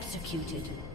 executed.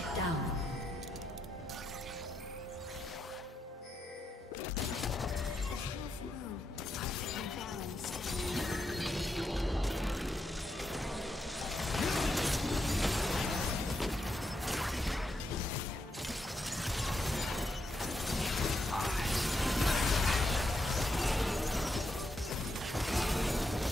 Shut down.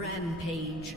Rampage.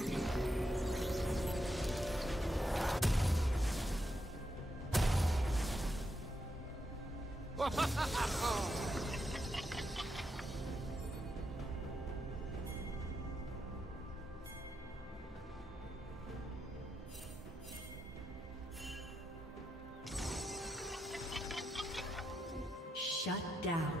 Down.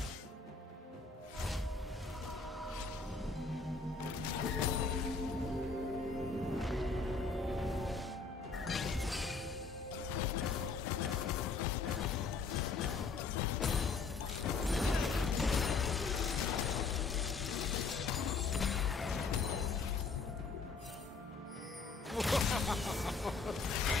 Ha, ha, ha.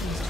team's